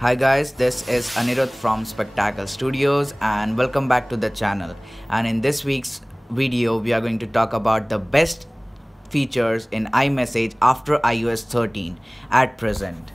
Hi guys, this is Anirudh from Spectacle Studios and welcome back to the channel. And in this week's video, we are going to talk about the best features in iMessage after iOS 13 at present.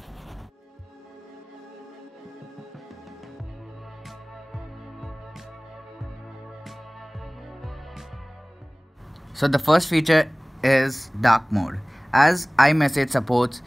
So the first feature is dark mode. As iMessage supports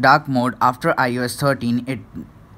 dark mode after iOS 13, it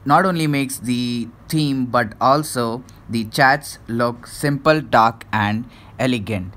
not only makes the theme but also the chats look simple, dark and elegant.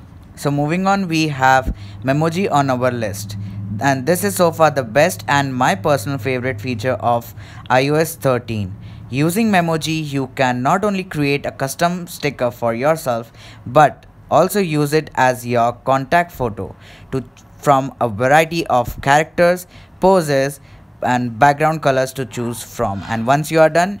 So moving on we have Memoji on our list and this is so far the best and my personal favorite feature of iOS 13. Using Memoji you can not only create a custom sticker for yourself but also use it as your contact photo to from a variety of characters, poses and background colors to choose from and once you are done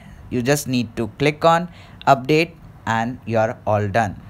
you just need to click on update and you're all done.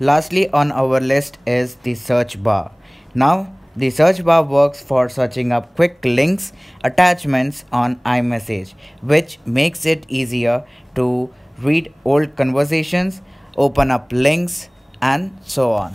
Lastly on our list is the search bar. Now the search bar works for searching up quick links, attachments on iMessage, which makes it easier to read old conversations, open up links, and so on.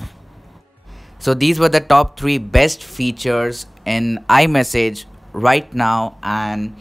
So these were the top three best features in iMessage right now and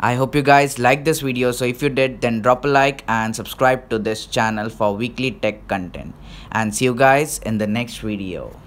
I hope you guys liked this video so if you did then drop a like and subscribe to this channel for weekly tech content and see you guys in the next video.